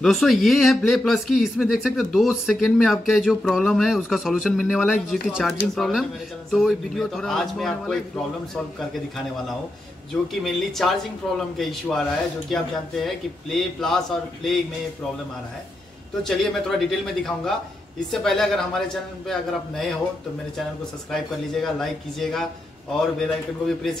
दोस्तों ये है प्ले प्लस की। इसमें देख सकते हो दो सेकंड में आपका जो प्रॉब्लम है उसका सॉल्यूशन मिलने वाला है जो कि चार्जिंग प्रॉब्लम तो वीडियो थोड़ा आज मैं आपको एक प्रॉब्लम सॉल्व करके दिखाने वाला हूँ जो कि मेनली चार्जिंग प्रॉब्लम का इशू आ रहा है जो कि आप जानते हैं कि प्ले प्लस और प्ले में प्रॉब्लम आ रहा है। तो चलिए मैं थोड़ा डिटेल में दिखाऊँगा। इससे पहले अगर हमारे चैनल पे अगर आप नए हो तो मेरे चैनल को सब्सक्राइब कर लीजिएगा लाइक कीजिएगा और बेल आइकन को भी प्रेस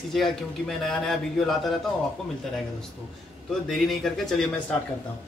कीजिएगा क्योंकि मैं नया नया वीडियो लाता रहता हूँ आपको मिलता रहेगा दोस्तों। तो देरी नहीं करके चलिए मैं स्टार्ट करता हूँ।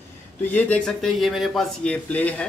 तो ये देख सकते हैं, ये मेरे पास ये प्ले है।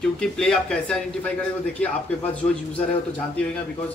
क्योंकि प्ले आप कैसे आइडेंटिफाई करें, वो देखिए, आपके पास जो यूज़र है वो तो जानती होगा बिकॉज़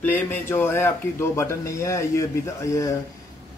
प्ले में जो है, आपकी दो बटन नहीं है, ये ये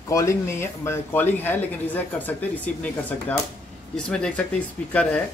कॉलिंग नहीं है कॉलिंग है, लेकिन रिजेक्ट कर सकते रिसीव नहीं कर सकते आप। इसमें देख सकते स्पीकर है,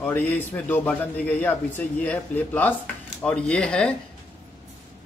और ये इसमें दो बटन दी गई है, आप इसे, ये है प्ले प्लस और ये है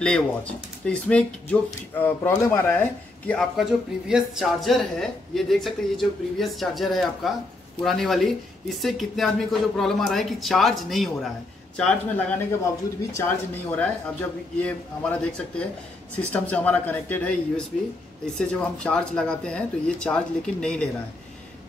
प्ले वॉच तो इसमें जो प्रॉब्लम आ रहा है कि आपका जो प्रीवियस चार्जर है, ये देख सकते हैं, ये जो प्रीवियस चार्जर है आपका, पुरानी वाली, इससे कितने आदमी को जो प्रॉब्लम आ रहा है कि चार्ज नहीं हो रहा है। चार्ज में लगाने के बावजूद भी चार्ज नहीं हो रहा है। अब जब ये हमारा देख सकते हैं सिस्टम से हमारा कनेक्टेड है यूएसबी इससे जब हम चार्ज लगाते हैं तो ये चार्ज लेकिन नहीं ले रहा है।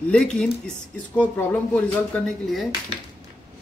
लेकिन इस, इसको प्रॉब्लम को रिजॉल्व करने के लिए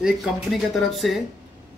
एक कंपनी की तरफ़ से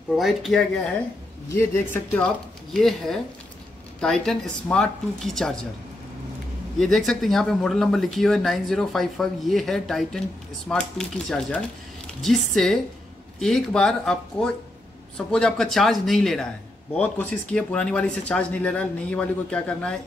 प्रोवाइड किया गया है। ये देख सकते हो आप ये है टाइटन स्मार्ट टू की चार्जर ये देख सकते हैं, यहाँ पे मॉडल नंबर लिखी हुई है नाइन ज़ीरो फाइव फाइव। ये है टाइटन स्मार्ट टू की चार्जर जिससे एक बार आपको सपोज़ आपका चार्ज नहीं ले रहा है, बहुत कोशिश की है, पुरानी वाली से चार्ज नहीं ले रहा है, नई वाली को क्या करना है,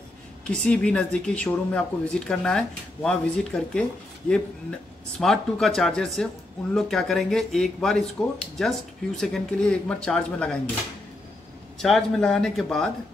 किसी भी नज़दीकी शोरूम में आपको विज़िट करना है, वहाँ विज़िट करके ये स्मार्ट टू का चार्जर से उन लोग क्या करेंगे, एक बार इसको जस्ट फ्यू सेकेंड के लिए एक बार चार्ज में लगाएँगे। चार्ज में लगाने के बाद,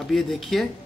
अब ये देखिए।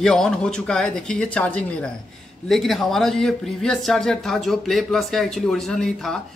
ये ऑन हो चुका है। देखिए, ये चार्जिंग ले रहा है। लेकिन हमारा जो ये प्रीवियस चार्जर था, जो प्ले प्लस का एक्चुअली ओरिजिनल ही था,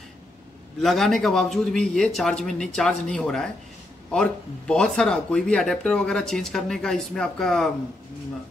लगाने के बावजूद भी ये चार्ज में नहीं चार्ज नहीं हो रहा है। और बहुत सारा, कोई भी अडेप्टर वगैरह चेंज करने का इसमें आपका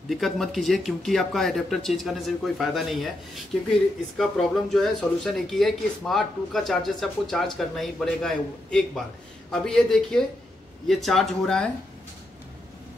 दिक्कत मत कीजिए, क्योंकि आपका अडेप्टर चेंज करने से भी कोई फ़ायदा नहीं है। क्योंकि इसका प्रॉब्लम जो है सॉल्यूशन एक ही है कि स्मार्ट टू का चार्जर से आपको चार्ज करना ही पड़ेगा एक बार। अभी ये देखिए, ये चार्ज हो रहा है।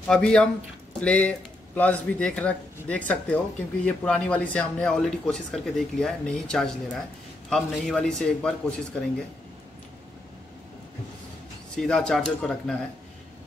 अभी हम प्ले प्लस भी देख रख, देख सकते हो, क्योंकि ये पुरानी वाली से हमने ऑलरेडी कोशिश करके देख लिया है, नहीं चार्ज ले रहा है। हम नई वाली से एक बार कोशिश करेंगे। सीधा चार्जर को रखना है।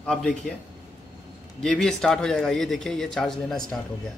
अब देखिए, ये भी स्टार्ट हो जाएगा। ये देखिए, ये चार्ज लेना स्टार्ट हो गया।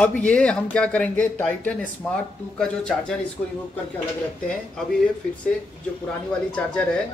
अब ये हम क्या करेंगे? टाइटन स्मार्ट टू का जो चार्जर इसको रिमूव करके अलग रखते हैं। अभी ये फिर से जो पुरानी वाली चार्जर है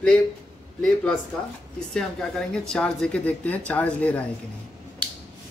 प्ले प्ले प्लस का, इससे हम क्या करेंगे? चार्ज देके देखते हैं चार्ज ले रहा है कि नहीं।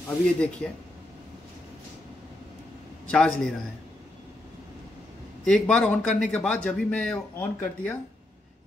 अभी ये देखिए चार्ज ले रहा है। एक बार ऑन करने के बाद, जब भी मैं ऑन कर दिया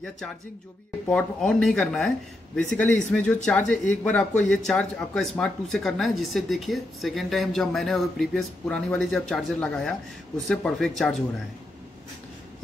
या चार्जिंग जो भी पॉट ऑन नहीं करना है बेसिकली इसमें जो चार्ज है, एक बार आपको ये चार्ज आपका स्मार्ट टू से करना है, जिससे देखिए सेकेंड टाइम जब मैंने प्रीवियस पुरानी वाली जब चार्जर लगाया, उससे परफेक्ट चार्ज हो रहा है।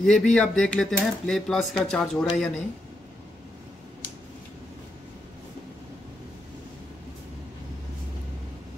ये भी आप देख लेते हैं प्ले प्लस का चार्ज हो रहा है या नहीं।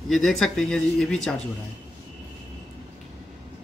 ये देख सकते हैं, ये भी चार्ज हो रहा है।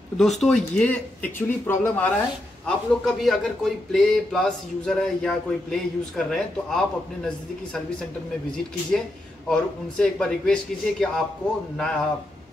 तो दोस्तों, ये एक्चुअली प्रॉब्लम आ रहा है। आप लोग का भी अगर कोई प्ले प्लस यूज़र है या कोई प्ले यूज़ कर रहे हैं तो आप अपने नजदीकी सर्विस सेंटर में विज़िट कीजिए और उनसे एक बार रिक्वेस्ट कीजिए कि आपको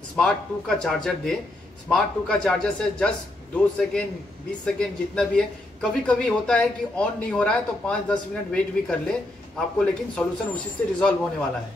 स्मार्ट टू का चार्जर दे। स्मार्ट टू का चार्जर से जस्ट दो सेकेंड बीस सेकेंड जितना भी है कभी कभी होता है कि ऑन नहीं हो रहा है तो पाँच दस मिनट वेट भी कर ले आपको, लेकिन सोल्यूशन उसी से रिजॉल्व होने वाला है।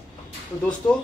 तो दोस्तों,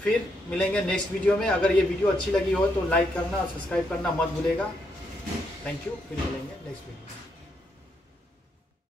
फिर मिलेंगे नेक्स्ट वीडियो में। अगर ये वीडियो अच्छी लगी हो तो लाइक करना और सब्सक्राइब करना मत भूलेगा। थैंक यू फिर मिलेंगे नेक्स्ट वीडियो